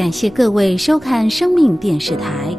感谢各位收看生命电视台，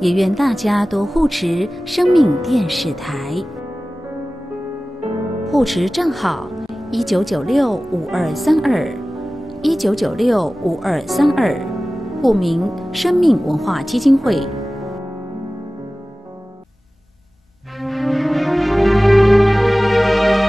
也愿大家都护持生命电视台。护持账号：一九九六五二三二，一九九六五二三二，户名：生命文化基金会。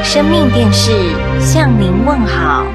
生命电视向您问好。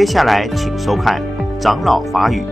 接下来，请收看长老法语。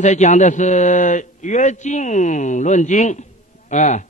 刚才讲的是越境论境，啊，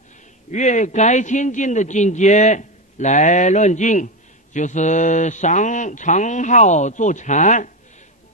越该亲近的境界来论境，就是上长号坐禅，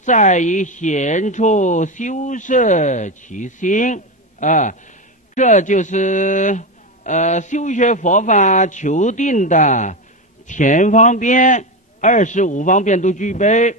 在于闲处修摄其心，啊，这就是呃修学佛法求定的前方便、二十五方便都具备。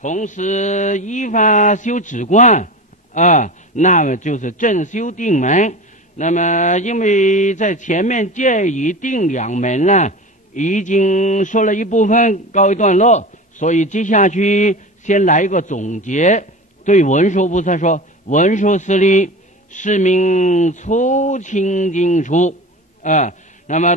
同时依法修止观，啊，那么就是正修定门。那么因为在前面介于定两门呢，已经说了一部分，告一段落，所以接下去先来一个总结。对文殊菩萨说：“文殊师利，是名初清净处。”啊，那么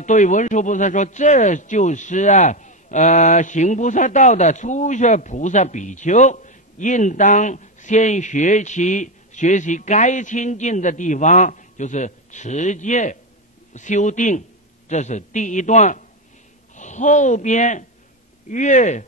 对文殊菩萨说：“这就是啊。”呃，行菩萨道的初学菩萨比丘，应当先学习学习该亲近的地方，就是持戒、修定，这是第一段。后边越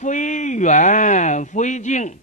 非远非近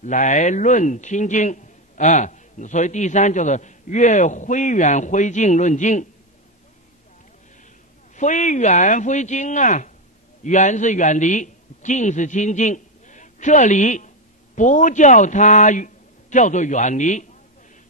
来论清净啊，所以第三就是越非远非近论净。非远非近啊。远是远离，近是亲近。这里不叫它叫做远离，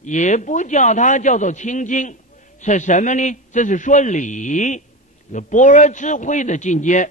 也不叫它叫做清净，是什么呢？这是说理，般若智慧的境界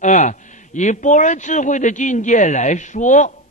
啊。以般若智慧的境界来说，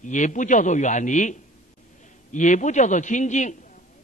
也不叫做远离，也不叫做清净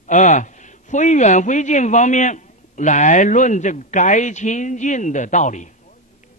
啊。非远非近方面来论这个该清净的道理。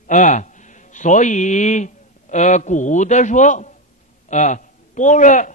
啊，所以呃，古的说，啊，般若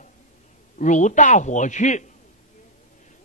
如大火去，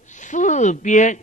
四边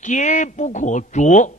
皆不可着，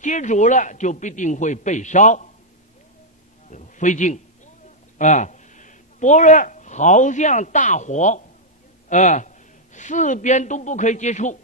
接着了就必定会被烧，费劲啊。般若好像大火，啊，四边都不可以接触，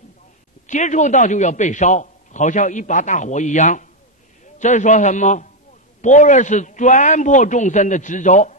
接触到就要被烧，好像一把大火一样。这说什么？般若是专破众生的执着，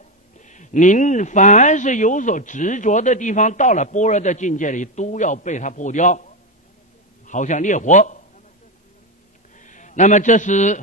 您凡是有所执着的地方，到了般若的境界里，都要被它破掉，好像烈火。那么这是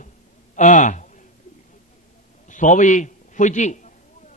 啊，所谓灰烬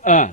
啊。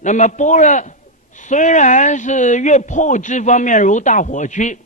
那么般若虽然是越破之方面如大火区，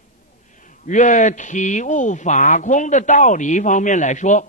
越体悟法空的道理方面来说。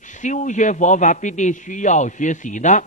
修学佛法必定需要学习的，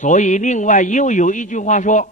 所以另外又有一句话说：“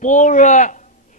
般若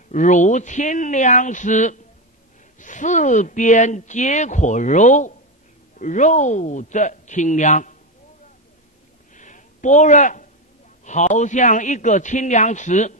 如清凉池，四边皆可揉，揉则清凉。”般若好像一个清凉池，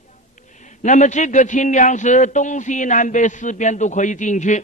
那么这个清凉池东西南北四边都可以进去，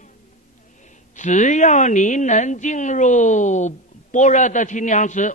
只要你能进入。般若的清凉池，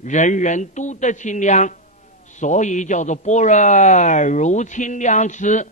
人人都得清凉，所以叫做般若如清凉池，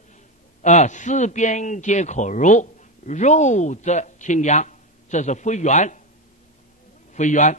啊，四边皆可入，入则清凉。这是非缘，非缘，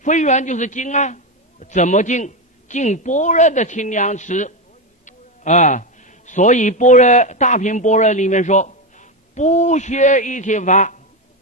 非缘就是进啊，怎么进？进般若的清凉池，啊，所以般若大品般若里面说，不学一切法，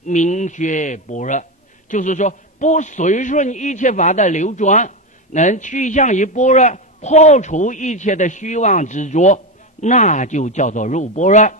名学般若，就是说不随顺一切法的流转，能趋向于般若，破除一切的虚妄执着，那就叫做入般若。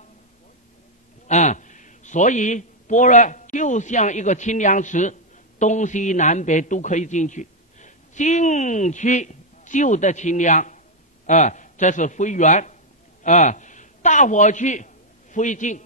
啊，所以般若就像一个清凉池，东西南北都可以进去，进去就得清凉，啊，这是非缘，啊，大火去非净，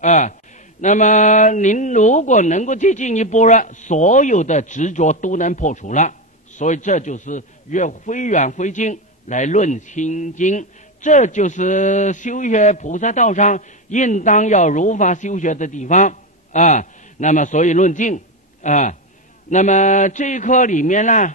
啊，那么您如果能够接近一般若，所有的执着都能破除了，所以这就是越非远非近来论清净。这就是修学菩萨道上应当要如法修学的地方啊。那么，所以论静啊。那么这一课里面呢，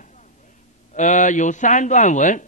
呃，有三段文。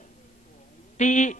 第一，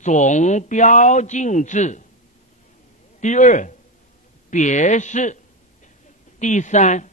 总标静智；第二，别是；第三，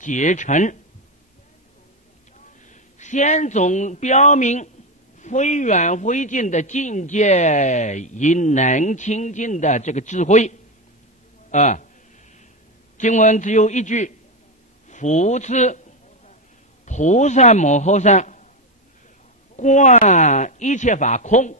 结成。先总标明。非远非近的境界，因能清净的这个智慧，啊，经文只有一句：福之菩萨摩诃萨观一切法空，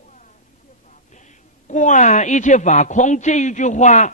观一切法空这一句话，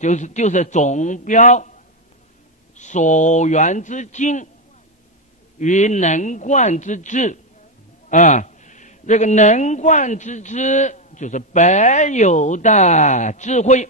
就是就是总标所缘之境与能观之智，啊。这个能观之智，就是本有的智慧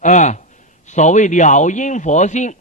啊。所谓了因佛性，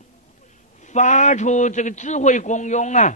发出这个智慧功用啊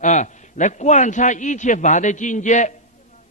啊，来观察一切法的境界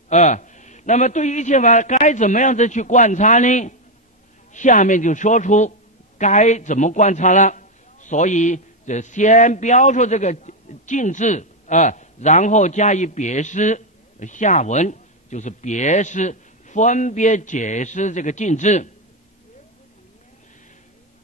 啊。那么对一切法该怎么样子去观察呢？下面就说出该怎么观察了。所以，这先标出这个进”字啊，然后加以别释。下文就是别诗分别解释这个进制。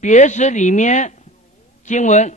别释里面经文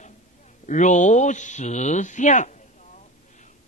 如实相，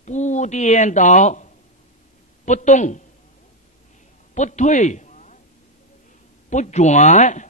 不颠倒，不动，不退，不转，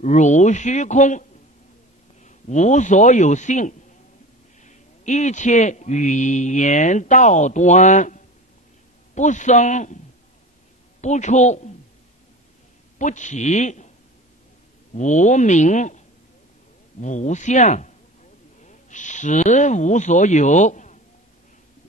如虚空，无所有性，一切语言道端。不生，不出，不起，无名，无相，实无所有，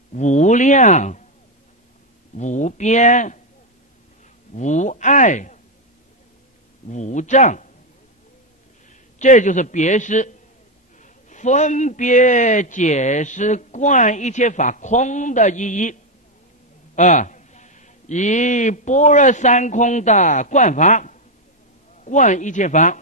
无量，无边，无碍，无障。这就是别释，分别解释观一切法空的意义。啊，以般若三空的观法，观一切法，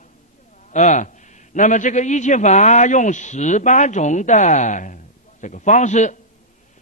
啊，那么这个一切法用十八种的这个方式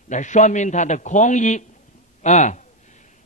来说明它的空义，啊，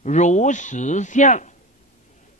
如实相，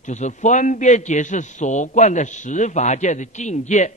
就是分别解释所观的十法界的境界，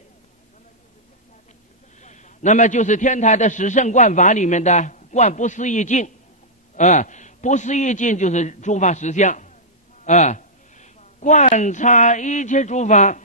那么就是天台的十圣观法里面的观不思议境，啊。不思议境就是诸法实相，啊，观察一切诸法，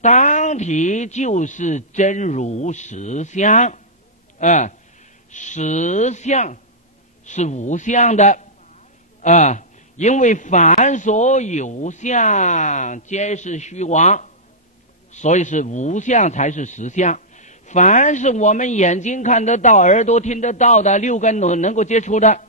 当体就是真如实相，啊，实相是无相的，啊，因为凡所有相皆是虚妄，所以是无相才是实相。凡是我们眼睛看得到、耳朵听得到的、六根能能够接触的。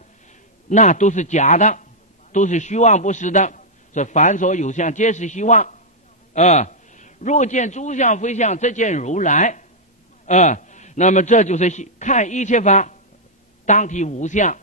那都是假的，都是虚妄不实的。这凡所有相，皆是虚妄。啊，若见诸相非相，则见如来。啊，那么这就是看一切法，当体无相，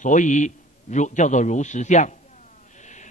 所以如叫做如实相。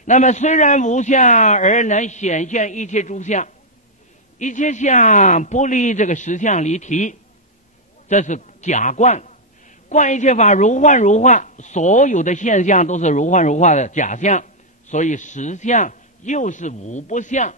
那么虽然无相，而能显现一切诸相，一切相不离这个实相离体，这是假观。观一切法如幻如化，所有的现象都是如幻如化的假象，所以实相又是无不相。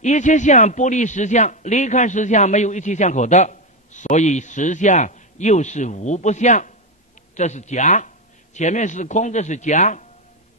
一切相不离实相，离开实相没有一切相可得，所以实相又是无不相。这是假，前面是空，这是假，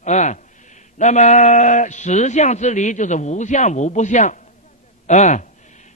啊，那么实相之理就是无相无不相，啊，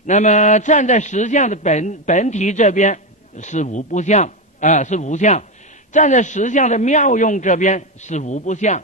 那么站在实相的本本体这边是无不相，啊，是无相；站在实相的妙用这边是无不相，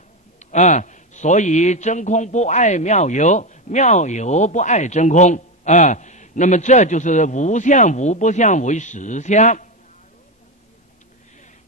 啊，所以真空不爱妙有，妙有不爱真空，啊，那么这就是无相无不相为实相。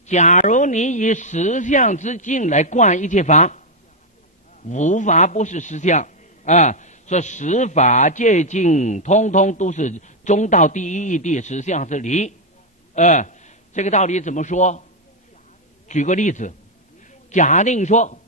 假如你以实相之境来观一切法，无法不是实相啊。这十法界境，通通都是中道第一义谛实相之理。呃，这个道理怎么说？举个例子，假定说，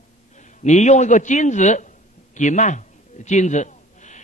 你用一个金子，金嘛，金子，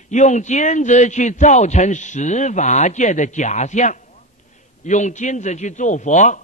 用金子去造成十法界的假象，用金子去做佛。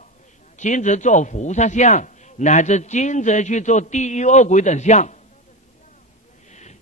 金子做菩萨像，乃至金子去做地狱恶鬼等像。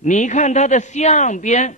你看他的相边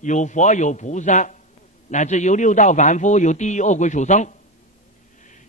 有佛有菩萨，乃至有六道凡夫，有地狱恶鬼畜生。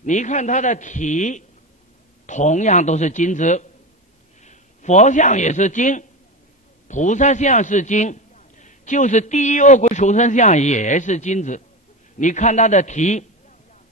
你看他的体，同样都是金子，佛像也是金，菩萨像是金，就是地狱恶鬼畜生像也是金子。你看他的体，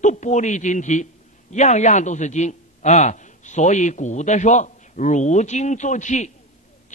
都玻璃晶体。样样都是金啊，所以古的说如金做器，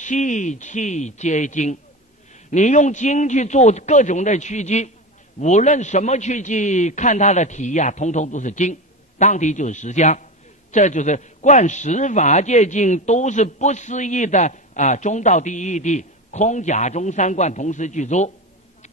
气气皆金。你用金去做各种的器具，无论什么器具，看它的体呀，通通都是金，当体就是实相。这就是观十法界经，都是不思议的啊，中道第一的空假中三观同时具足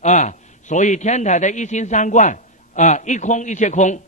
啊。所以天台的一心三观啊，一空一切空。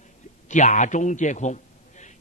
假中皆空，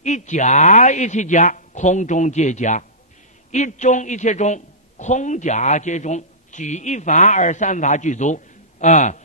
一假一切假，空中皆假；一中一切中，空假皆中。举一法而三法具足，啊，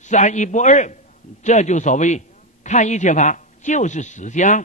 三一不二，这就所谓看一切法就是实相。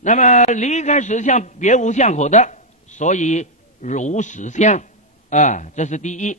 那么离开实相，别无相可得，所以如实相，啊，这是第一。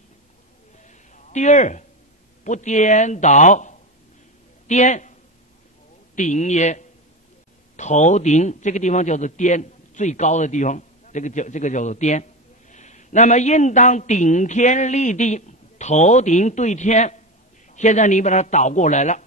第二，不颠倒。颠顶也，头顶这个地方叫做颠，最高的地方，这个叫这个叫做颠。那么应当顶天立地，头顶对天。现在你把它倒过来了，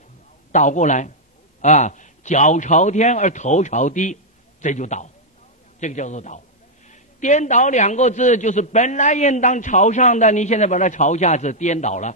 倒过来，啊，脚朝天而头朝地，这就倒，这个叫做倒。颠倒两个字就是本来应当朝上的，你现在把它朝下，是颠倒了，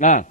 啊。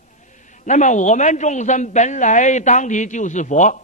那么我们众生本来当体就是佛，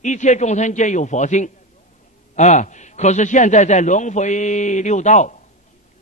一切众生皆有佛性，啊！可是现在在轮回六道，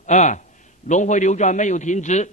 啊，轮回流转没有停止，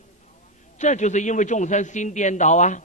这就是因为众生心颠倒啊！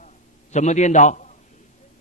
怎么颠倒？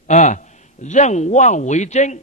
啊，认妄为真，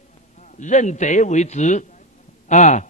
认贼为子，啊，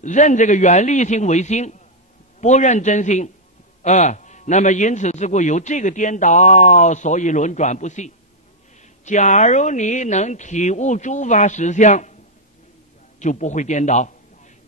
认这个原力心为心，不认真心，啊。那么因此之故有这个颠倒，所以轮转不息。假如你能体悟诸法实相，就不会颠倒，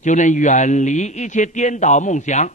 就能远离一切颠倒梦想。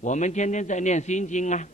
我们天天在念心经啊，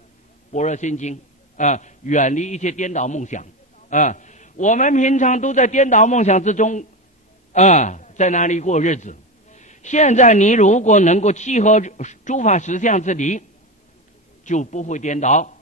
般若心经啊，远离一切颠倒梦想啊。我们平常都在颠倒梦想之中啊，在哪里过日子？现在你如果能够契合诸法实相之理。就不会颠倒，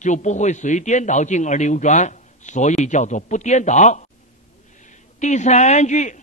就不会随颠倒境而流转，所以叫做不颠倒。第三句，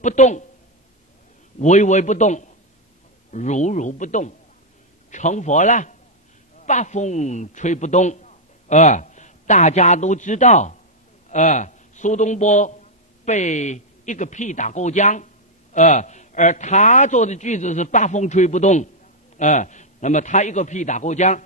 不动，微微不动，如如不动，成佛了。八风吹不动，啊，大家都知道，啊，苏东坡被一个屁打过江，啊，而他做的句子是八风吹不动，啊。那么他一个屁打过江，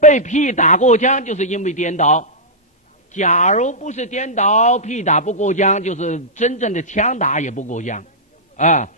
被屁打过江，就是因为颠倒。假如不是颠倒，屁打不过江，就是真正的枪打也不过江，啊！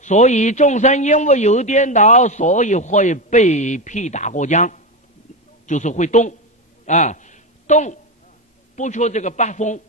所以众生因为有颠倒，所以会被屁打过江，就是会动，啊，动不出这个八风，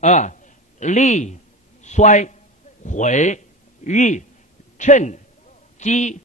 啊，力、衰、毁、欲、趁、机。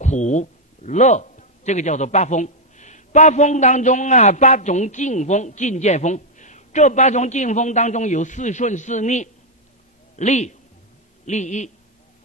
苦、乐，这个叫做八风。八风当中啊，八种境风、境界风。这八种境风当中有四顺四逆，利，利益，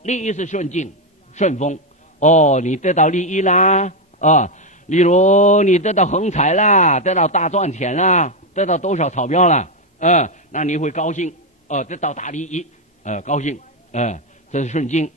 利益是顺境、顺风。哦，你得到利益啦啊！例如你得到横财啦，得到大赚钱啦，得到多少钞票了？嗯，那你会高兴，呃，得到大利益，呃，高兴，嗯，这是顺境。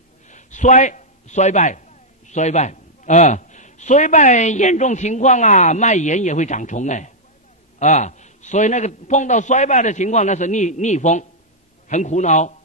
衰，衰败，衰败，嗯，衰败严重情况啊，脉炎也会长虫哎，啊，所以那个碰到衰败的情况，那是逆逆风，很苦恼，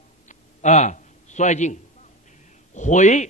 啊，衰境，毁。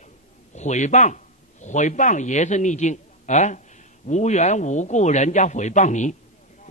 毁谤，毁谤也是逆境啊！无缘无故人家毁谤你，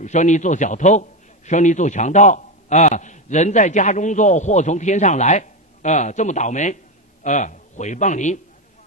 说你做小偷，说你做强盗啊！人在家中坐，祸从天上来啊！这么倒霉啊！毁谤你，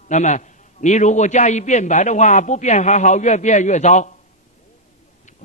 那么你如果加以辩白的话，不辩还好，越辩越糟。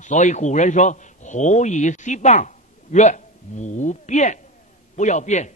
所以古人说：“何以息谤？曰无变。”不要变，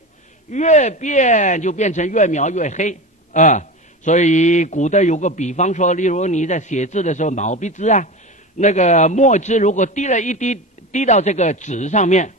越变就变成越描越黑啊！所以古代有个比方说，例如你在写字的时候，毛笔字啊，那个墨汁如果滴了一滴滴到这个纸上面，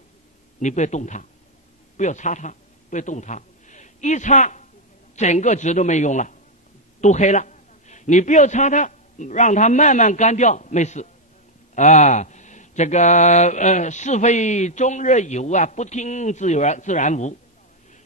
你不要动它，不要擦它，不要动它，一擦，整个纸都没用了，都黑了。你不要擦它，让它慢慢干掉，没事。啊，这个呃是非终日有啊，不听自然自然无。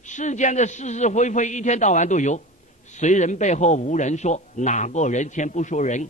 世间的是是非非，一天到晚都有。谁人背后无人说？哪个人前不说人？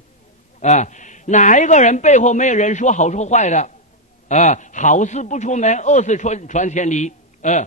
啊，哪一个人背后没有人说好说坏的？啊，好事不出门，恶事传传千里。嗯，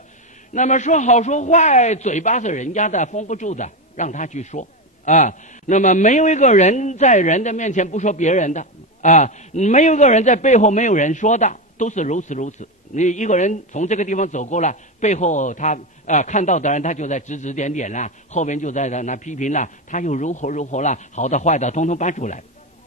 那么说好说坏，嘴巴是人家的，封不住的，让他去说。啊，那么没有一个人在人的面前不说别人的。啊，没有一个人在背后没有人说的，都是如此如此。你一个人从这个地方走过了，背后他啊看到的人，他就在指指点点啦，后边就在那那批评了，他又如何如何了，好的坏的通通搬出来，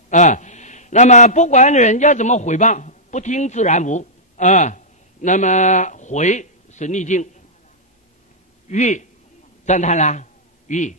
啊，那么不管人家怎么毁谤，不听自然无。啊，那么回是逆境，欲赞叹啦，欲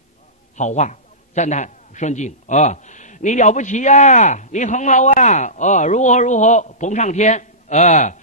好话赞叹顺境。啊，你了不起呀，你很好啊，哦如何如何捧上天啊。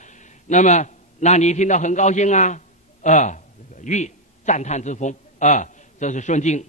那么，那你听到很高兴啊，啊，欲赞叹之风啊，这是顺境。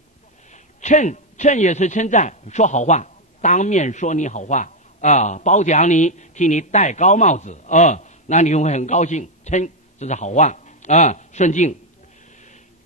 称称也是称赞，说好话，当面说你好话啊，褒奖你，替你戴高帽子啊，那你会很高兴。称这是好话啊，顺境。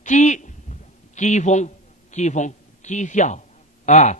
讥讥讽讥讽讥笑啊，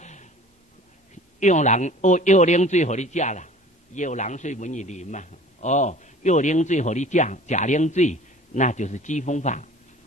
有人哦，有人最好的嫁了，有人最文艺的嘛，哦。又零罪和你讲假零罪，那就是讥讽法，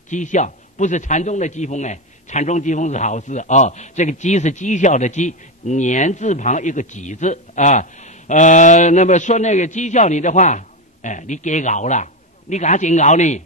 讥笑不是禅宗的讥讽哎，禅宗讥讽是好事哦。这个讥是讥笑的讥，年字旁一个己字啊。呃，那么说那个讥笑你的话，哎，你给熬了，你干啥真熬呢？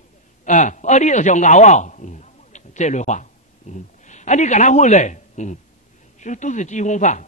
啊，哦，你又想熬哦，嗯，这类话，嗯，啊，你干啥混嘞？嗯，这都是讥讽法，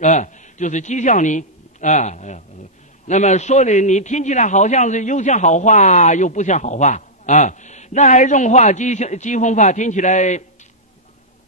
啊，就是讥笑你啊，嗯。那么说的你听起来好像是又像好话又不像好话啊，那一种话讥讥讽话听起来，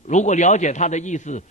如果了解他的意思，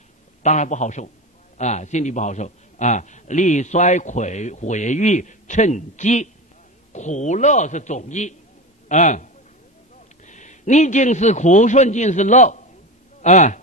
当然不好受啊，心里不好受啊。力衰毁毁誉趁机，苦乐是总义啊。逆境是苦，顺境是乐啊。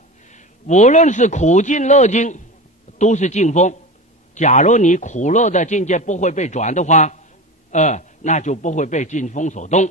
无论是苦境乐境，都是境风。假如你苦乐的境界不会被转的话，呃，那就不会被劲风所动。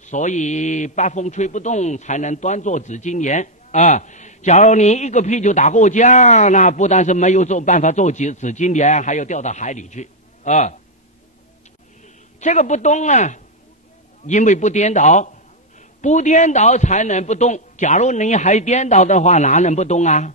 所以八风吹不动，才能端坐紫金莲啊。假如你一个屁就打过江，那不但是没有做办法做紫紫金莲，还要掉到海里去啊。这个不动啊，因为不颠倒，不颠倒才能不动。假如你还颠倒的话，哪能不动啊？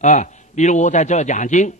啊，比如我在这讲经。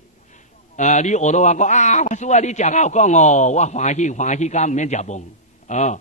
啊，你学到话讲啊，法师啊，你讲好讲哦，我欢喜欢喜，干唔免食饭啊，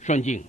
顺境。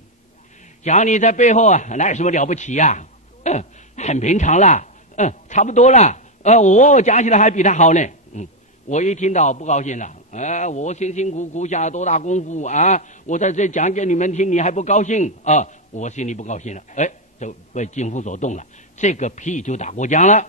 假如你在背后啊，那有什么了不起呀？嗯，很平常啦，嗯，差不多啦。呃，我讲起来还比他好呢。嗯，我一听到不高兴了。哎，我辛辛苦苦下了多大功夫啊，我在这讲给你们听，你还不高兴啊？我心里不高兴了。哎，就被金夫所动了，这个屁就打过江了。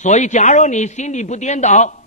所以，假如你心里不颠倒，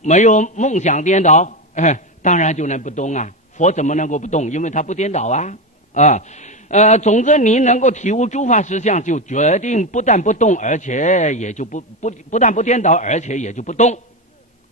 没有梦想颠倒，哎，当然就能不动啊。佛怎么能够不动？因为他不颠倒啊啊。呃，总之你能够体悟诸法实相，就决定不但不动，而且也就不不不但不颠倒，而且也就不动，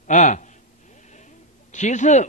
啊。其次，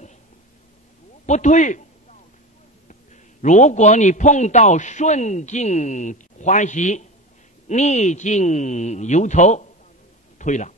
不退。如果你碰到顺境欢喜，逆境忧愁，退了，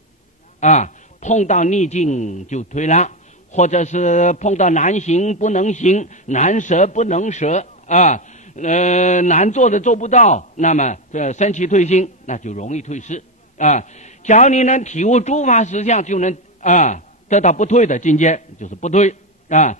啊，碰到逆境就退了，或者是碰到难行不能行，难舍不能舍，啊，呃，难做的做不到，那么这升起退心，那就容易退失，啊，只要你能体悟诸法实相，就能啊得到不退的境界，就是不退啊，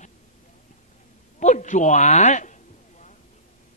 不转。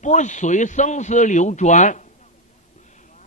不随生死流转，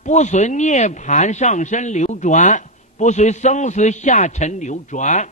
不随涅盘上升流转，不随生死下沉流转，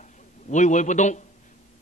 微微不动，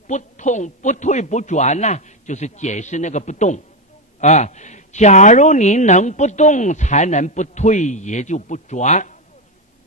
不痛不退不转呢？就是解释那个不动啊。假如你能不动，才能不退，也就不转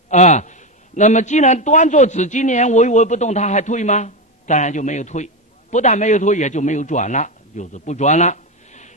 啊。那么既然端坐止今年微微不动，他还退吗？当然就没有退，不但没有退，也就没有转了，就是不转了。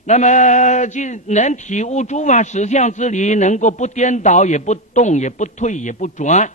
那么，既能体悟诸法实相之理，能够不颠倒，也不动，也不退，也不转，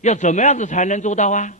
要怎么样子才能做到啊？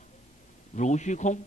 如虚空，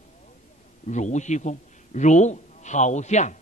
如虚空，如好像，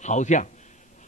好像，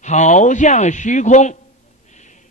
好像虚空，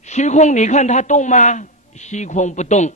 虚空，你看它动吗？虚空不动。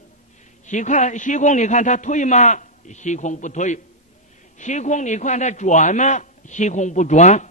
虚看虚空，你看它退吗？虚空不退。虚空，你看它转吗？虚空不转。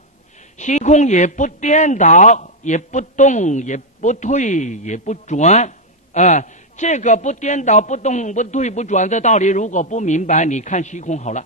虚空也不颠倒，也不动，也不退，也不转，啊，这个不颠倒、不动、不退、不转的道理，如果不明白，你看虚空好了，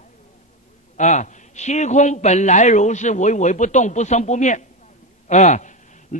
啊，虚空本来如是，唯唯不动，不生不灭，啊，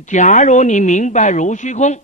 假如你明白如虚空，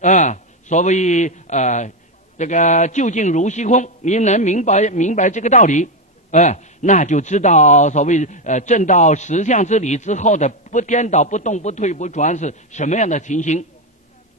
啊，所谓呃，这个究竟如虚空，你能明白明白这个道理。嗯，那就知道所谓呃正道实相之理之后的不颠倒、不动、不退、不转是什么样的情形？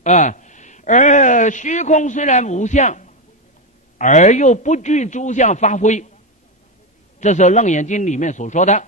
啊，而虚空虽然无相，而又不具诸相发挥，这是《楞严经》里面所说的：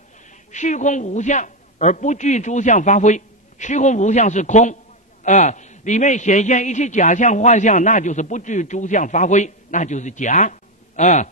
虚空无相而不具诸相发挥。虚空无相是空，啊，里面显现一切假象幻象，那就是不具诸相发挥，那就是假，啊。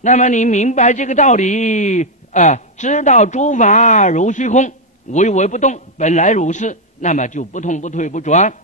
那么你明白这个道理啊？知道诸法如虚空，唯唯不动，本来如是，那么就不动不退不转。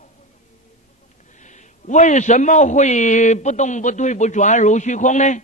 为什么会不动不退不转如虚空呢？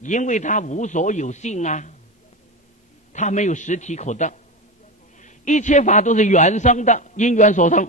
因为它无所有性啊，它没有实体可得。一切法都是缘生的，因缘所生，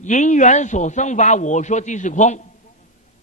因缘所生法，我说即是空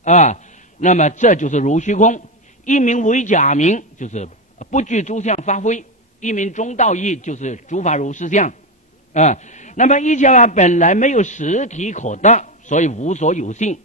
啊。那么这就是如虚空。一名为假名，就是不具诸相发挥；一名中道义，就是诸法如是相。啊，那么一切法本来没有实体可得，所以无所有性。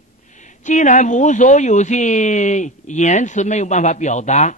既然无所有性，言辞没有办法表达，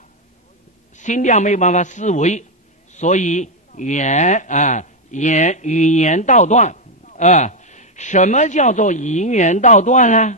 心量没有办法思维，所以言啊言语言道断啊。什么叫做语言道断呢？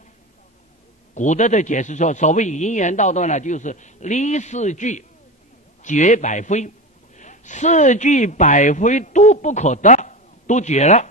古德的解释说，所谓语言道断呢，就是离四句绝百非，四句百非都不可得，都绝了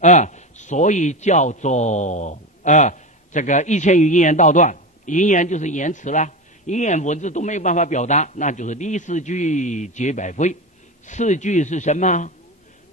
啊，所以叫做啊这个一千余因缘道断，因缘就是言辞啦，因缘文字都没有办法表达，那就是第四句绝百非。四句是什么？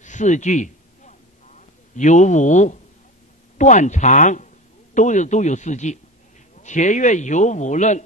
四句有五断长，都有都有四句。前月有五论，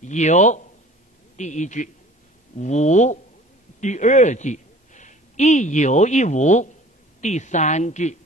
有第一句，无第二句，一有一无第三句，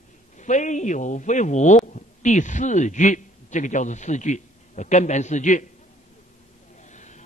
非有非无第四句，这个叫做四句，根本四句。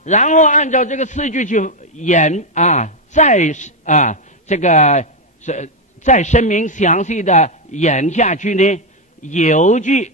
然后按照这个四句去演啊，再啊这个是再声明详细的演下去呢，有句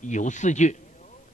有四句。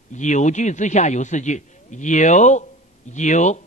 有句之下有四句，有有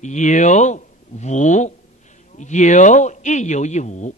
有无，有一有一无，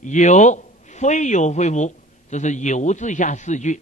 有非有非无，这是有字下四句。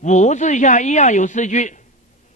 无字下一样有四句，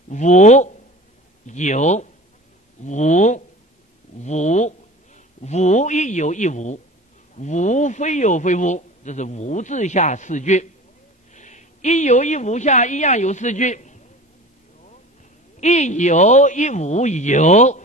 无有无无无一有一无，无非有非无，这是无字下四句。一有一无下一样有四句。一有一无有，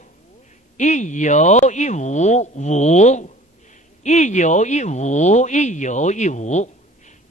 一有一无无，一有一无一有一无，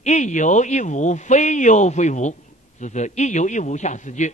一有一无非有非无，这是一有一无下四句。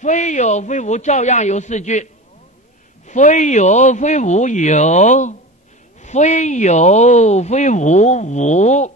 非有非无照样有四句。非有非无有，非有非无无，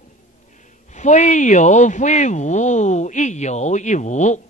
非有非无一有一无。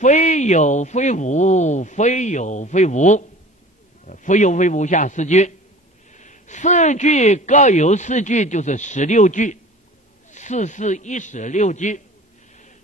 非有非无，非有非无，非有非无下四句，四句各有四句，就是十六句，四四一十六句。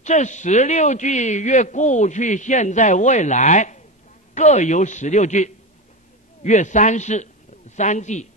这十六句约过去、现在、未来各有十六句，约三世三季，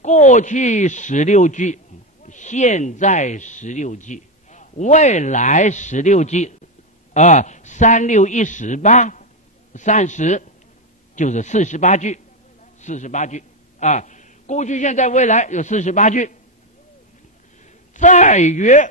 过去十六句，现在十六句，未来十六句。啊，三六一十八，三十就是四十八句，四十八句啊。过去、现在、未来有四十八句。再约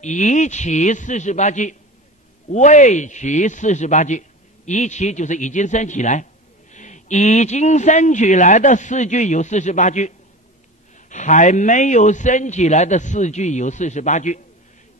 一起四十八句，未起四十八句。一起就是已经升起来，已经升起来的四句有四十八句，还没有升起来的四句有四十八句，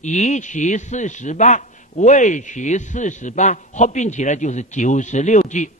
一起四十八。未取四十八合并起来就是九十六句，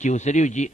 九十六句，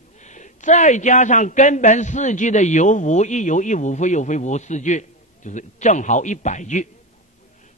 再加上根本四句的有无一有一无非有非无四句，就是正好一百句。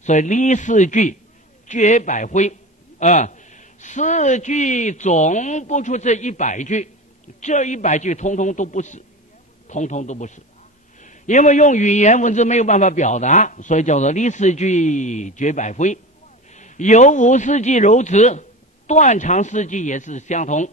所以离四句绝百回啊，四句总不出这一百句，这一百句通通都不是，通通都不是，因为用语言文字没有办法表达，所以叫做离四句绝百回。有无四句如此，断长四句也是相同，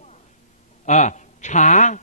啊，长、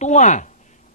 断，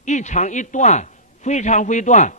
一长一断，非常非断，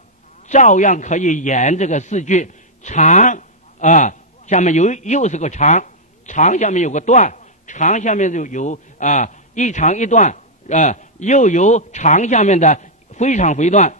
照样可以演这个四句。长啊，下面有又是个长，长下面有个断，长下面就有啊一长一段，啊，又有长下面的非常非断，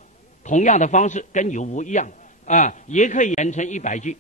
同样的方式跟有无一样啊，也可以演成一百句，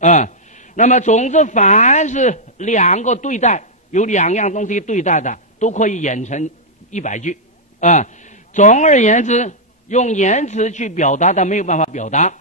啊。那么，总之，凡是两个对待，有两样东西对待的，都可以演成一百句，啊。总而言之，用言辞去表达但没有办法表达，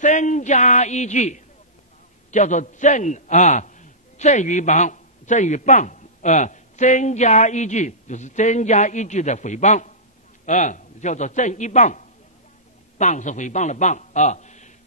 增加一句，叫做正啊，正与谤，正与谤，啊，增加一句就是增加一句的诽谤，啊，叫做正一谤，谤是诽谤的谤啊，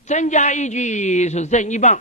增加一句是正一谤。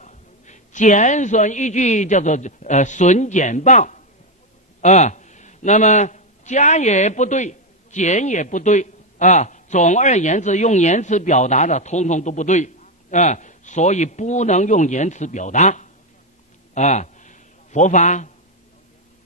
减损一句叫做呃损减谤，啊，那么加也不对，减也不对啊。总而言之，用言辞表达的通通都不对啊，所以不能用言辞表达啊。佛法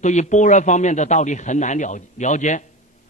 对于般若方面的道理很难了了解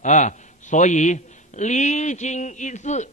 啊，所以离经一字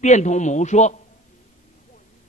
变通谋说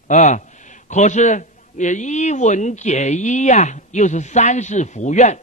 啊，可是。也一文解一呀，又是三世福愿，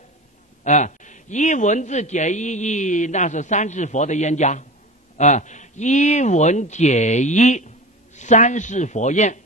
啊，一文字解一义，那是三世佛的冤家，啊，一文解一，三世佛愿，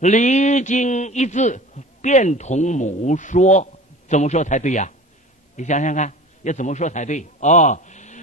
离经一字变同母说，怎么说才对呀？你想想看，要怎么说才对？哦，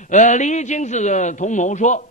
呃，离经是同母说，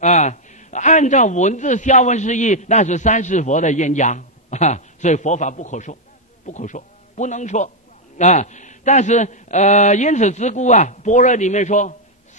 啊，按照文字下文释义，那是三世佛的冤家。啊，所以佛法不可说，不可说，不能说啊。但是呃，因此之故啊，般若里面说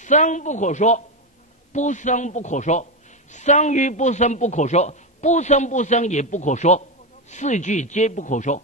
生不可说，不生不可说，生与不生不可说，不生不生也不可说，四句皆不可说。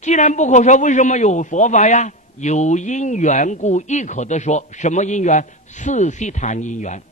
既然不可说，为什么有佛法呀？有因缘故，亦可得说。什么因缘？四悉檀因缘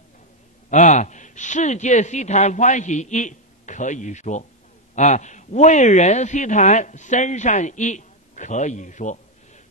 啊，世界悉檀欢喜一可以说。啊，为人虽谈生善一，可以说；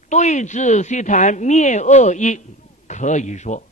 对治虽谈灭恶一，可以说；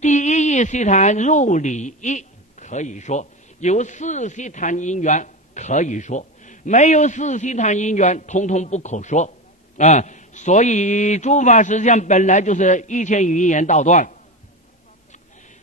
第一义悉谈入理一，可以说；有四悉谈因缘，可以说；没有四悉谈因缘，通通不可说。啊，所以诸法实际上本来就是一千余言道断。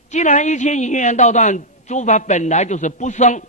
既然一千余言道断，诸法本来就是不生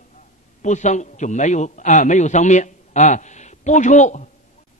不生就没有啊，没有生灭啊，不出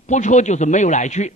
不出就是没有来去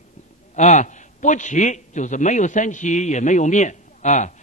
啊，不起就是没有生起也没有灭啊，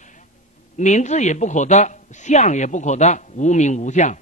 名字也不可得，相也不可得，无名无相，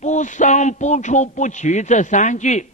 不生不出不取这三句，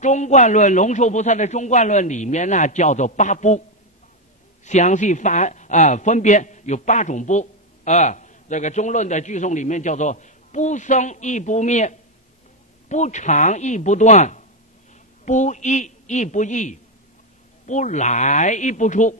中观论龙树菩萨的中观论里面呢叫做八不，详细分啊分别有八种不啊，这个中论的句诵里面叫做。不生亦不灭，不长亦不断，不一亦不异，不来亦不出，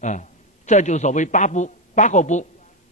啊，这就所谓八不八个不，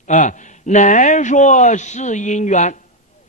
啊，难说是因缘，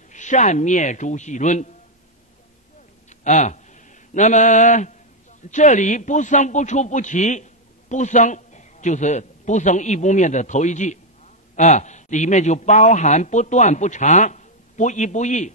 善灭诸系论，啊，那么这里不生不出不齐，不生就是不生亦不灭的头一句。啊，里面就包含不断不长，不一不异，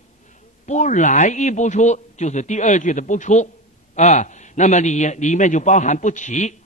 不来亦不出，就是第二句的不出啊。那么里里面就包含不齐，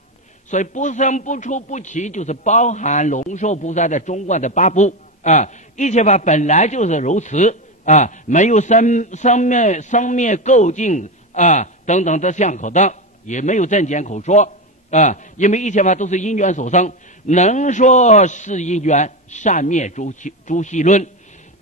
所以不生不出不齐，就是包含龙寿菩萨的中观的八部啊。一切法本来就是如此啊，没有生生灭生灭构境啊等等的相可得，也没有正见口说啊，因为一切法都是因缘所生。能说是因缘善灭诸系诸系论，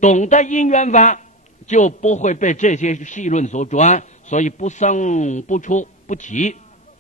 懂得因缘法，就不会被这些系论所转，所以不生不出不起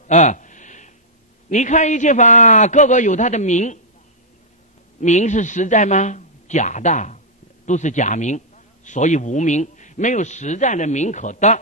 啊！你看一切法，个个有它的名，名是实在吗？假的，都是假名，所以无名，没有实在的名可得。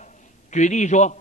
举例说，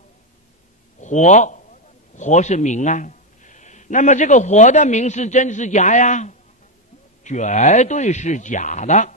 活，活是名啊。那么这个火的名是真是假呀？绝对是假的。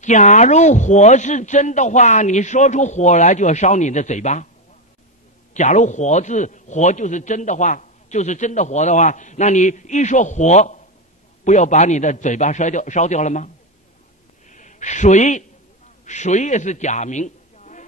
假如火是真的话，你说出火来就要烧你的嘴巴。假如火字火就是真的话，就是真的火的话，那你一说火，不要把你的嘴巴摔掉烧掉了吗？水，水也是假名，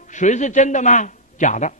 水是真的吗？假的。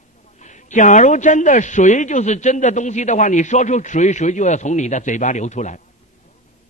假如真的水就是真的东西的话，你说出水，水就要从你的嘴巴流出来，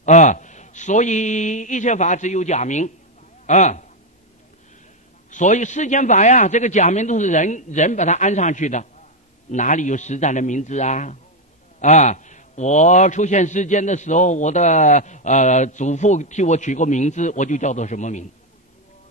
啊，所以一切法只有假名，啊，所以世间法呀，这个假名都是人人把它安上去的，哪里有实在的名字啊？啊，我出现世间的时候，我的呃祖父替我取个名字，我就叫做什么名，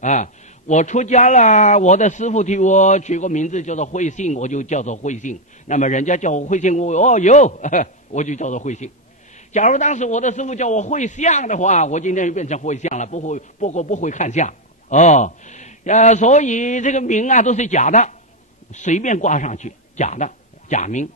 啊。我出家了，我的师傅替我取个名字叫做慧信，我就叫做慧信。那么人家叫我慧信，我哦有，我就叫做慧信。假如当时我的师傅叫我慧相的话，我今天就变成慧相了，不会，不过不会看相哦。呃，所以这个名啊都是假的，随便挂上去，假的假名。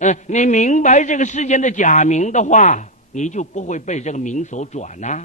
嗯，你明白这个世间的假名的话，你就不会被这个名所转呐。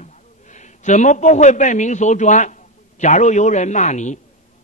怎么不会被名所转？假如有人骂你，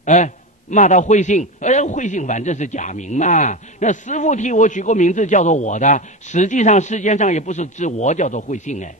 哎，骂到慧信，哎，慧信反正是假名嘛。那师傅替我取个名字叫做我的，实际上世界上也不是指我叫做慧信哎。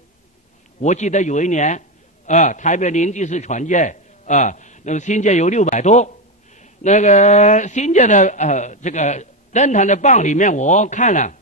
我记得有一年，啊，台北临济市传戒，啊，那个新界有六百多，那个新界的呃这个登坛的榜里面，我看了，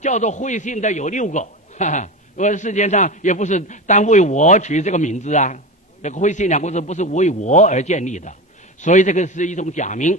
叫做慧信的有六个，哈哈，我世界上也不是单为我取这个名字啊。这个“慧信”两个字不是为我而建立的，所以这个是一种假名，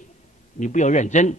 你不要认真。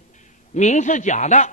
名是假的，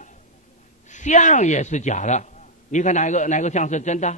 相也是假的。你看哪个哪个相是真的？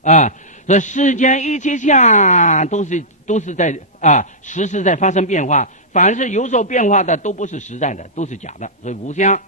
啊，这世间一切相都是都是在啊时时在发生变化，凡是有所变化的都不是实在的，都是假的。所以无相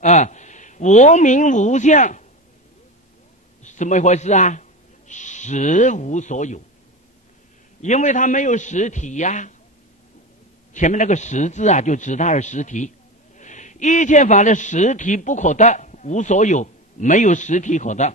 啊，无名无相，怎么一回事啊？实无所有。因为它没有实体呀，前面那个“实”字啊，就指它是实体。一切法的实体不可得，无所有，没有实体可得。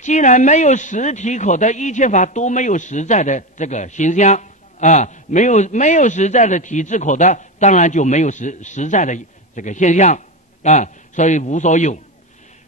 既然没有实体可得，一切法都没有实在的这个形象啊，没有没有实在的体质可得，当然就没有实实在的这个现象啊，所以无所有。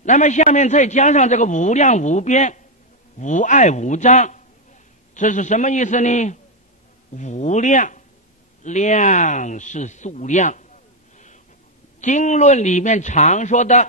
那么下面再加上这个无量无边、无碍无障。这是什么意思呢？无量，量是数量。经论里面常说的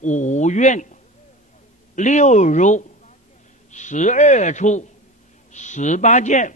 五蕴、六入、十二处、十八界，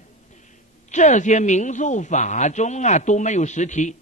这些民诉法中啊都没有实体，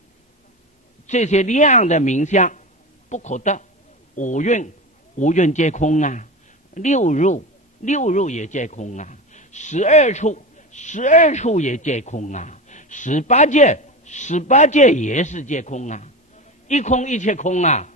这些量的名相不可得，五蕴五蕴皆空啊，六入六入也皆空啊，十二处十二处也皆空啊，十八界十八界也是皆空啊，一空一切空啊，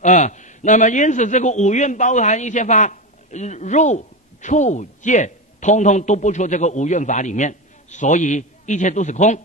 嗯，那么因此这个五蕴包含一切法，入处界通通都不出这个五蕴法里面。所以一切都是空，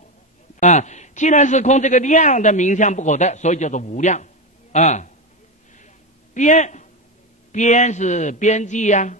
啊，既然是空，这个量的名相不可得，所以叫做无量，啊，边边是边际呀，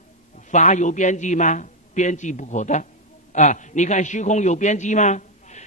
法有边际吗？边际不可得，啊，你看虚空有边际吗？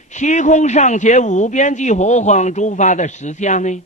虚空尚且无边际，何况诸法的实相呢？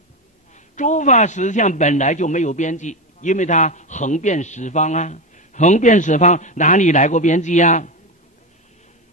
诸法实相本来就没有边际，因为它横遍十方啊，横遍十方哪里来过边际呀？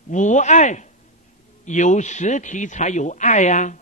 无爱，有实体才有爱呀。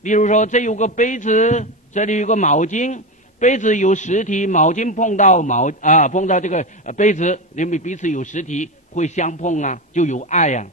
例如说，这有个杯子，这里有个毛巾，杯子有实体，毛巾碰到毛啊，碰到这个杯子，你们彼此有实体，会相碰啊，就有爱呀。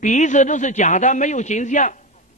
彼此都是假的，没有形象，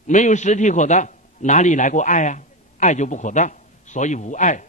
没有实体可得，哪里来过爱啊？爱就不可得，所以无爱。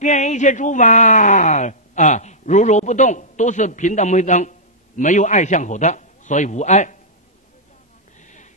变一切诸法啊，如如不动，都是平等不等，没有爱相可得。所以无碍，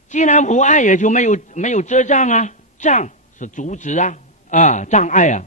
既然无碍，也就没有没有遮障啊，障是阻止啊啊障碍啊，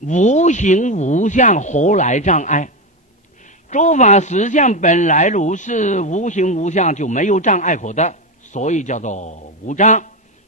无形无相何来障碍？诸法实相本来如是，无形无相就没有障碍可得，所以叫做无障。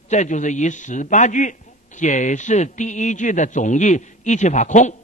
这就是以十八句解释第一句的总义：一切法空。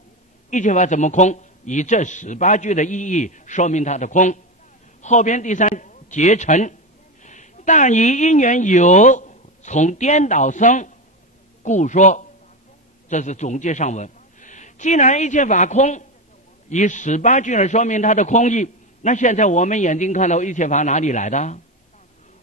一切法怎么空？以这十八句的意义说明它的空。后边第三结成，但以因缘有，从颠倒生，故说，这是总结上文。既然一切法空，以十八句来说明它的空义，那现在我们眼睛看到一切法哪里来的？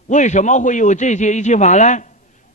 为什么会有这些一切法呢？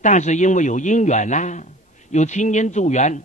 但是因为有因缘呐，有清音助缘，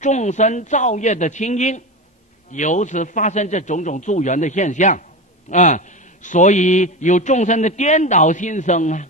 众生造业的清音，由此发生这种种助缘的现象啊。所以有众生的颠倒心生啊，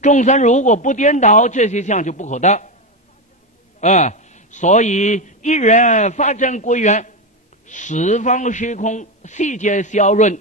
众生如果不颠倒，这些相就不可得啊。所以一人发真归元，十方虚空细节消润。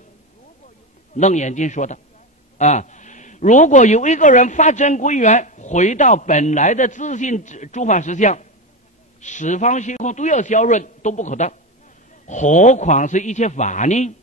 楞严经说的啊，如果有一个人发真归元，回到本来的自信诸法实相，十方虚空都要消润，都不可得，何况是一切法呢？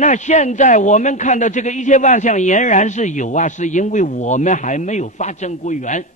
那现在我们看到这个一切万象俨然是有啊，是因为我们还没有发真归元，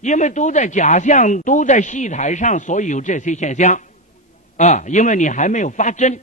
因为都在假象，都在戏台上，所以有这些现象啊。因为你还没有发真，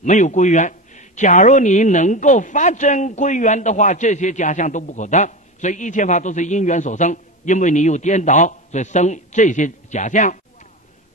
没有归元。假如你能够发真归元的话，这些假象都不可得。所以一切法都是因缘所生，因为你有颠倒，所以生这些假象。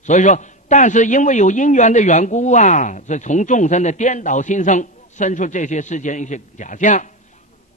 所以说。但是因为有因缘的缘故啊，所以从众生的颠倒心生，生出这些世间一些假象，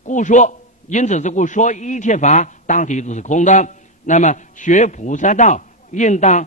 故说，因此是故说一切法当体都是空的。那么学菩萨道，应当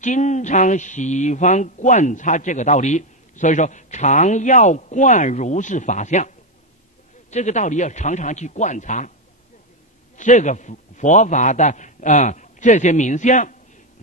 经常喜欢观察这个道理。所以说，常要观如是法相，这个道理要常常去观察这个佛法的啊这些名相，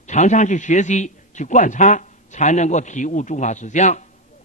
常常去学习。去观察，才能够体悟诸法实相，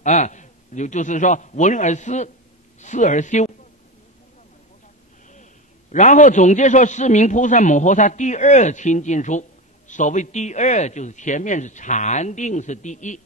啊，就就是说闻而思，思而修。然后总结说，是名菩萨摩诃萨第二清净处。所谓第二，就是前面是禅定是第一，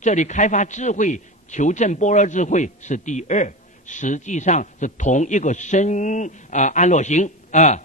这里开发智慧、求证般若智慧是第二，实际上是同一个身啊安乐行啊。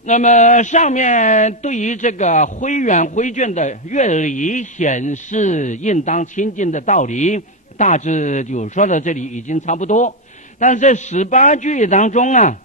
那么上面对于这个灰远灰卷的乐理显示应当亲近的道理，大致就说到这里已经差不多。但是这十八句当中啊，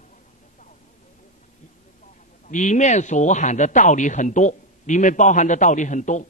里面所含的道理很多，里面包含的道理很多。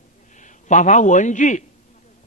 法华文句、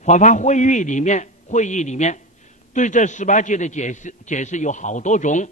法华会议里面会议里面对这十八句的解释解释有好多种。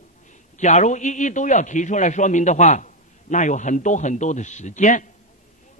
假如一一都要提出来说明的话。那有很多很多的时间，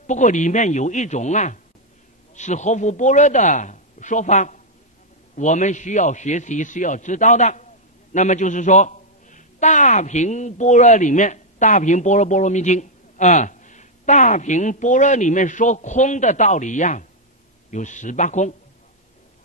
不过里面有一种啊，是合乎般若的说法，我们需要学习，需要知道的。那么就是说，大品般若里面，《大品般若波罗蜜经》啊，《大品般若》里面说空的道理呀，有十八空，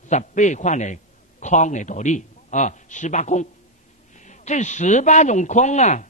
十八块的空的道理啊，十八空。这十八种空啊，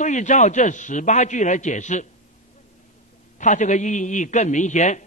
对照这十八句来解释，它这个意义更明显，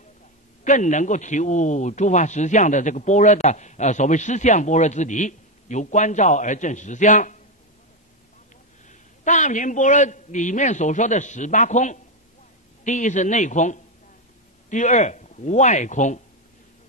更能够体悟诸法实相的这个般若的呃所谓实相般若之理，由观照而证实相。大品般若里面所说的十八空，第一是内空，第二外空，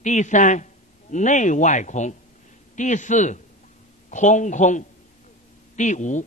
第三内外空，第四空空。第五，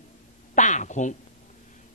大空；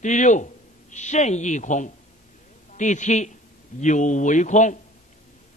第六，圣意空；第七，有为空；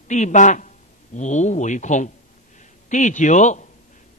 第八，无为空；第九，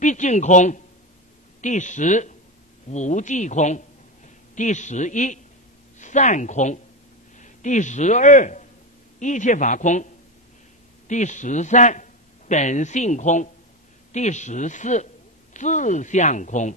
毕竟空；第十，无际空；第十一，善空；第十二，一切法空；第十三，本性空；第十四，自相空。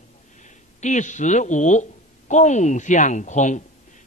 第十五，共相空；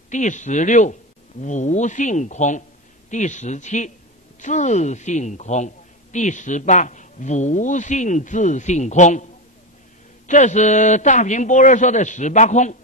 第十六，无性空；第十七，自性空；第十八，无性自性空。这是大平般若说的十八空。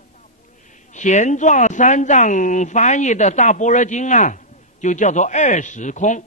玄奘三藏翻译的大般若经啊，就叫做二十空。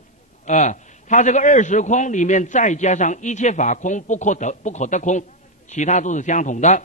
啊，它这个二十空里面再加上一切法空，不可得不可得空，其他都是相同的。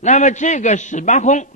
那么这个十八空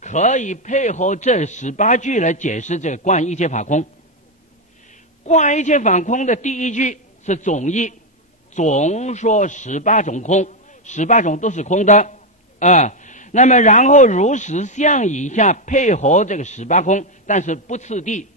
可以配合这十八句来解释这个观一切法空。观一切法空的第一句是总义，总说十八种空，十八种都是空的啊。那么然后如实相以下配合这个十八空，但是不次第，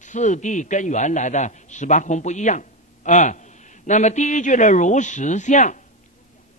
次第跟原来的十八空不一样啊。那么第一句的如实相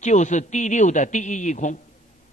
就是第六的第一义空。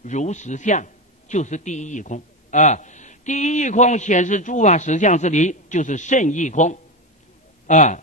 如实相就是第一义空啊，第一义空显示诸法实相之理，就是圣义空啊，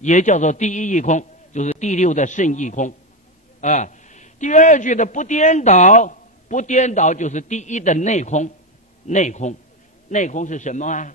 也叫做第一义空，就是第六的圣义空啊。第二句的不颠倒，不颠倒就是第一的内空，内空，内空是什么啊？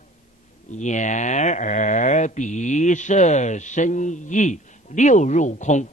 眼耳鼻舌身意六入空，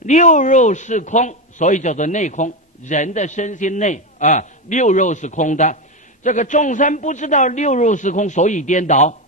六入是空，所以叫做内空。人的身心内啊，六肉是空的。这个众生不知道六肉是空，所以颠倒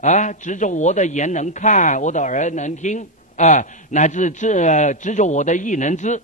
啊，执着我的眼能看，我的耳能听啊，乃至这执着我的意能知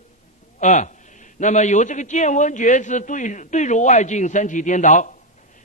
啊。那么有这个见闻觉知对对着外境身体颠倒，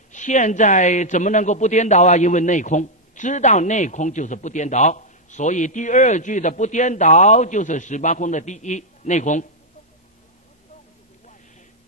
现在怎么能够不颠倒啊？因为内空，知道内空就是不颠倒，所以第二句的不颠倒就是十八空的第一内空。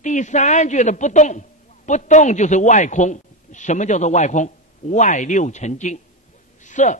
第三句的不动，不动就是外空。什么叫做外空？外六尘境，色、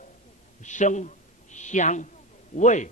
声、香、味、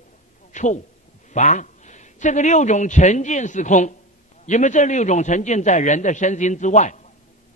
触、法，这个六种沉境是空。因为这六种沉境在人的身心之外，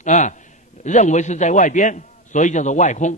啊，认为是在外边，所以叫做外空。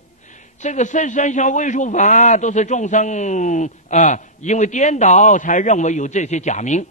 这个色、声、香、味、触、法都是众生啊，因为颠倒才认为有这些假名，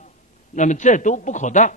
那么这都不可得。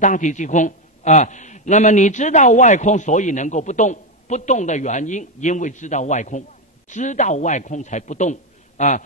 大体即空啊，那么你知道外空，所以能够不动。不动的原因，因为知道外空，知道外空才不动啊。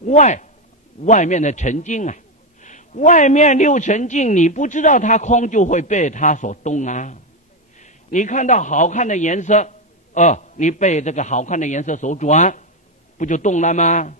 外外面的沉静啊，外面六沉静，你不知道它空，就会被它所动啊。你看到好看的颜色，哦，你被这个好看的颜色所转，不就动了吗？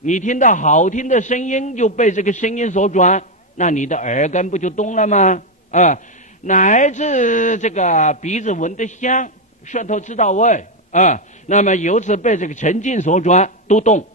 你听到好听的声音，就被这个声音所转。那你的耳根不就动了吗？啊，乃至这个鼻子闻得香，舌头知道味啊，那么由此被这个沉静所转，都动。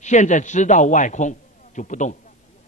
现在知道外空就不动，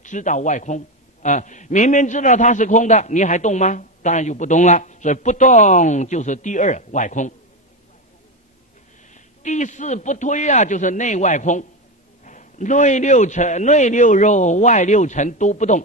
知道外空啊，明明知道它是空的，你还动吗？当然就不动了。所以不动就是第二外空。第四不推啊，就是内外空，内六尘、内六肉、外六尘都不动。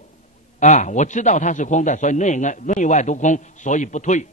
啊，我知道它是空的，所以内外内外都空，所以不退。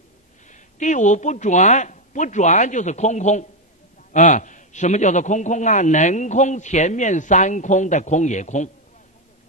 第五不转，不转就是空空。啊，什么叫做空空啊？能空前面三空的空也空。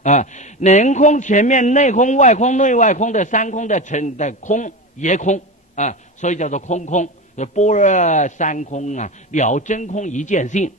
啊，能空前面内空、外空、内外空的三空的成的空也空啊，所以叫做空空。般若三空啊，了真空一见性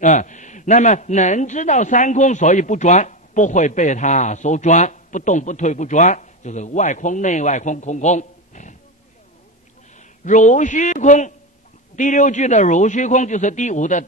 啊。那么能知道三空，所以不转，不会被它所转，不动不退不转，就是外空、内外空、空空。如虚空，第六句的如虚空就是第五的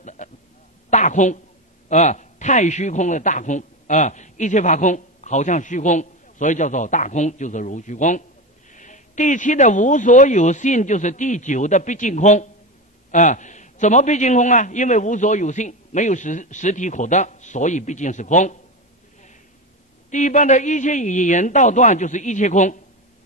大空啊，太虚空的大空。啊，一切法空，好像虚空，所以叫做大空，就是如虚空。第七的无所有性，就是第九的毕竟空。啊，怎么毕竟空啊？因为无所有性，没有实实体可得，所以毕竟是空。第八的一切语言道断，就是一切空，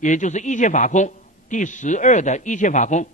也就是一切法空。第十二的一切法空，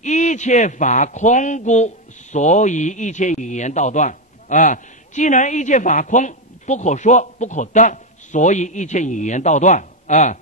一切法空故，所以一切语言道断。啊，既然一切法空。不可说，不可得，所以一切语言道断啊。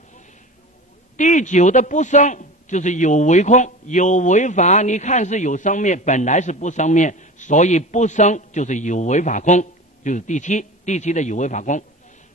第九的不生就是有为空，有为法，你看是有生灭，本来是不生灭，所以不生就是有为法空，就是第七，第七的有为法空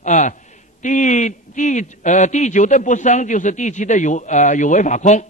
啊。第第呃第九的不生就是第七的有呃有为法空，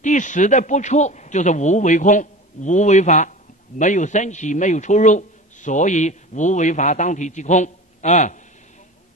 第十的不出就是无为空，无为法没有升起，没有出入，所以无为法当体即空。啊，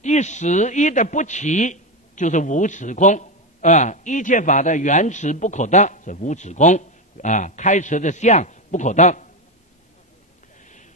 第十一的不起就是无此空啊，一切法的原始不可得是无此空啊，开始的相不可得。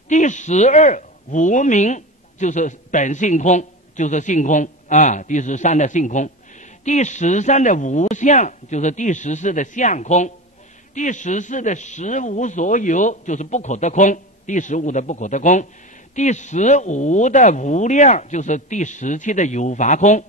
第十二无名就是本性空，就是性空啊。第十三的性空，第十三的无相就是第十四的相空，第十四的实无所有就是不可得空，第十五的不可得空。第十五的无量就是第十七的有法空，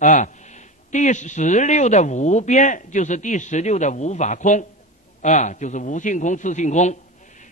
啊，第十六的无边就是第十六的无法空，啊，就是无性空、自性空。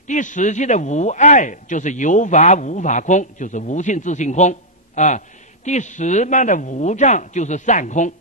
第十七的无碍就是有法无法空，就是无性自性空，啊，第十八的无障就是善空，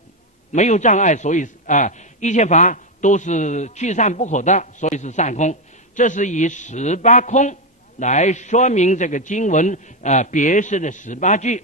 没有障碍，所以啊，一切法都是聚散不可的，所以是善空。这是以十八空。来说明这个经文啊，别释的十八句，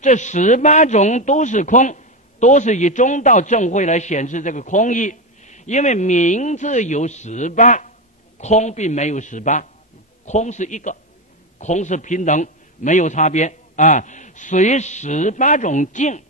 这十八种都是空，都是以中道正会来显示这个空义。因为名字有十八，空并没有十八，空是一个，空是平等，没有差别啊。随十八种境，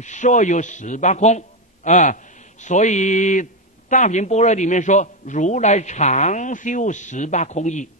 说有十八空啊。所以大品般若里面说，如来常修十八空义。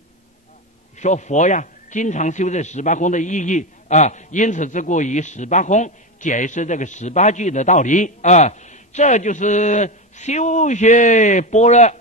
说佛呀，经常修这十八空的意义啊，因此这个以十八空解释这个十八句的道理啊，这就是修学般若，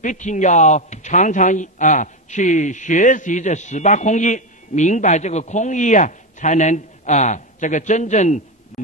必定要常常啊去学习这十八空义，明白这个空义啊，才能啊这个真正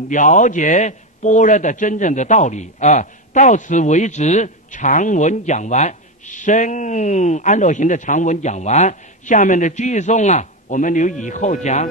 了解般若的真正的道理啊。到此为止，长文讲完。生安乐行的长文讲完，下面的句诵啊，我们留以后讲。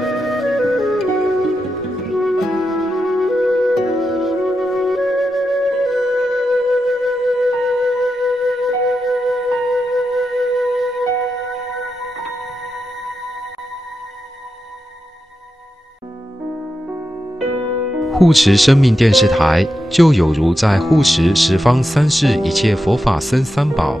护持生命电视台，就有如在护持十方三世一切佛法僧三宝。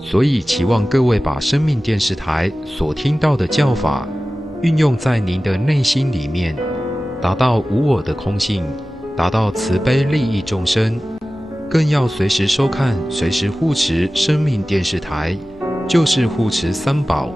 所以，期望各位把生命电视台所听到的教法，运用在您的内心里面，达到无我的空性，达到慈悲利益众生。更要随时收看，随时护持生命电视台，就是护持三宝。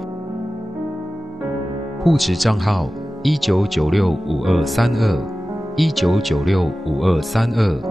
护持账号：一九九六五二三二。一九九六五二三二，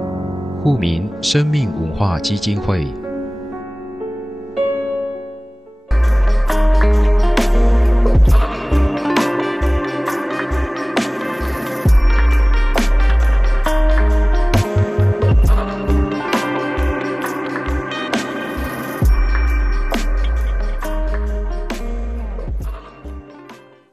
户名生命文化基金会。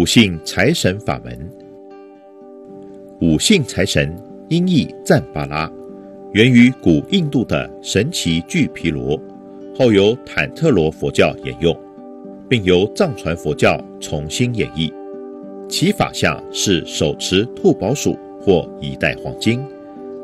五姓财神法门，五姓财神音译赞巴拉，源于古印度的神奇巨毗罗，后由坦特罗佛教沿用，并由藏传佛教重新演绎。其法相是手持兔宝鼠或一袋黄金。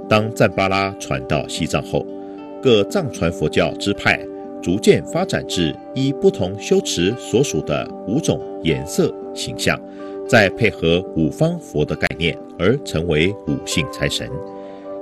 当赞巴拉传到西藏后，各藏传佛教支派。逐渐发展至依不同修持所属的五种颜色形象，再配合五方佛的概念而成为五姓财神。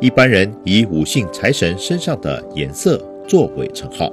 一般人以五姓财神身上的颜色作为称号。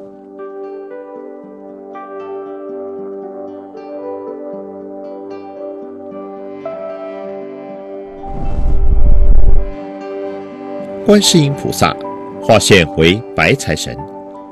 观世音菩萨化现为白财神。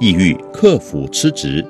意欲克服痴执，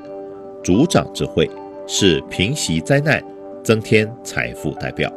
主掌智慧，是平息灾难、增添财富代表。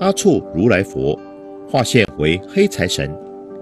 阿处如来佛化现为黑财神，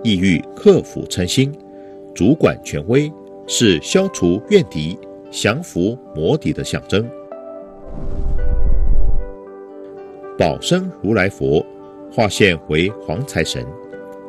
意欲克服嗔心，主管权威，是消除怨敌、降服魔敌的象征。宝生如来佛化现为黄财神，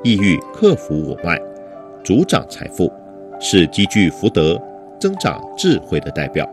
意欲克服我慢。主掌财富，是积聚福德、增长智慧的代表。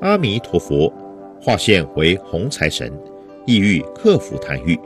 阿弥陀佛化现为红财神，意欲克服贪欲，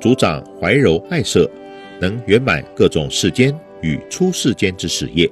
主掌怀柔爱色，能圆满各种世间与出世间之事业。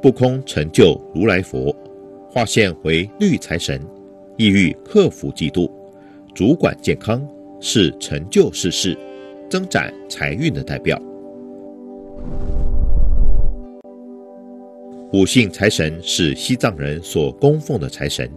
不空成就如来佛化现为绿财神，意欲克服嫉妒，主管健康。是成就世事、增展财运的代表。五姓财神是西藏人所供奉的财神，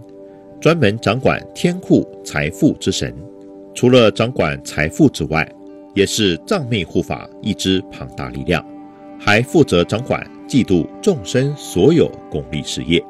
专门掌管天库财富之神。除了掌管财富之外，也是藏命护法一支庞大力量，还负责掌管嫉妒众生所有功利事业。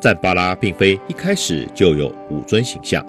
赞巴拉并非一开始就有五尊形象。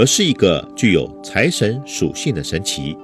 而是一个具有财神属性的神奇。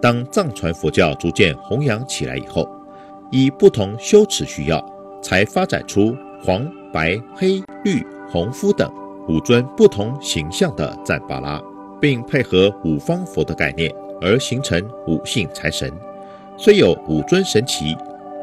当藏传佛教逐渐弘扬起来以后，以不同修持需要，才发展出黄、白、黑、绿、红肤等五尊不同形象的赞巴拉，并配合五方佛的概念而形成五姓财神。虽有五尊神奇，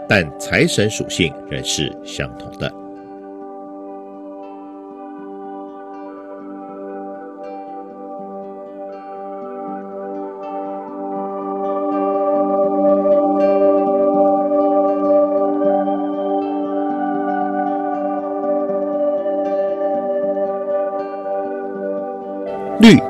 但财神属性仍是相同的。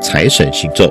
财神行咒：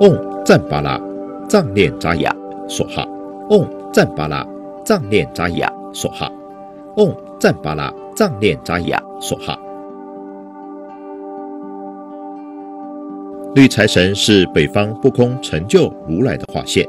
嗡赞巴拉藏念扎雅梭哈，嗡赞巴拉藏念扎雅梭哈，嗡赞巴拉藏念扎雅梭哈。绿财神是北方不空成就如来的化现。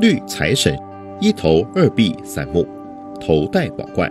绿财神一头二臂三目，头戴宝冠。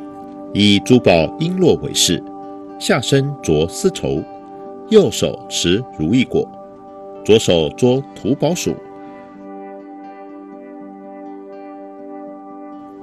以珠宝璎珞为饰，下身着丝绸，右手持如意果，左手捉土宝鼠。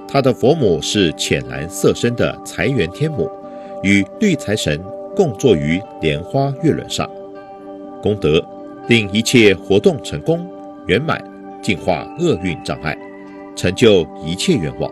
他的佛母是浅蓝色身的财源天母，与绿财神共坐于莲花月轮上，功德令一切活动成功圆满，净化厄运障碍，成就一切愿望。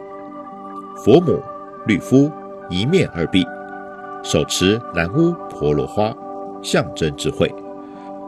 佛母绿夫一面二臂，手持蓝乌婆罗花，象征智慧。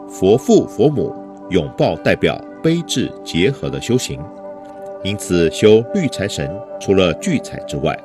佛父佛母拥抱代表悲智结合的修行，因此修绿财神除了聚财之外，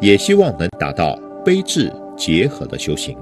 也希望能达到悲智结合的修行。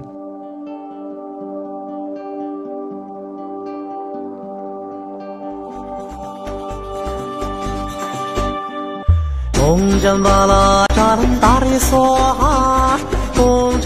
嗡真巴拉扎啷达里梭哈，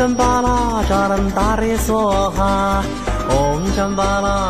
嗡真巴拉扎啷达里梭哈，嗡真巴拉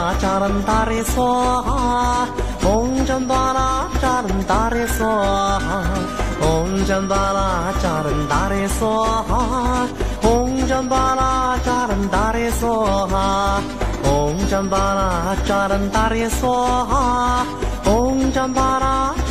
扎啷达里梭哈，嗡真巴拉扎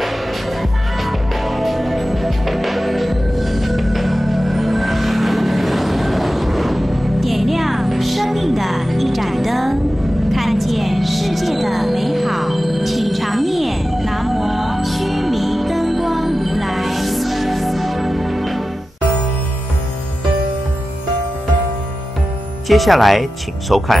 接下来，请收看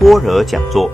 般若讲座。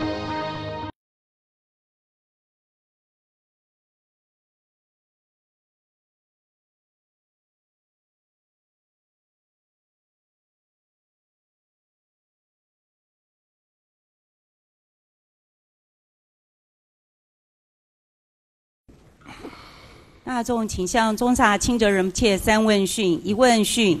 大众请向中萨清哲仁切三问讯：一问讯，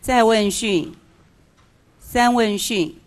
再问讯，三问讯，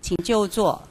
请就座。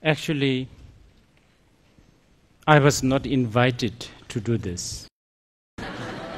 Actually, I was not invited to do this.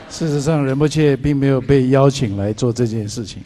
事实上，仁波切并没有被邀请来做这件事情。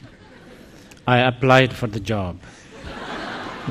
I applied for the job.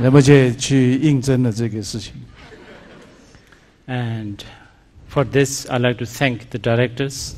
仁波切去应征了这个事情。 And for this, I'd like to thank the directors,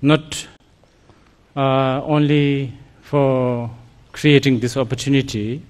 not uh, only for creating this opportunity,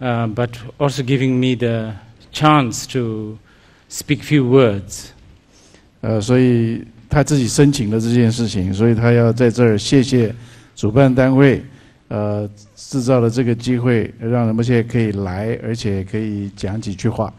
uh, but also giving me the chance to speak few words. 呃，所以 他自己申请了这件事情，所以他要在这儿谢谢主办单位，呃，制造了这个机会，让人们现在可以来，而且可以讲几句话。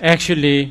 Actually,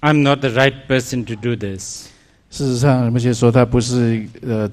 I'm not the right person to do this. 事实上，仁波切说他不是呃